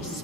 killing.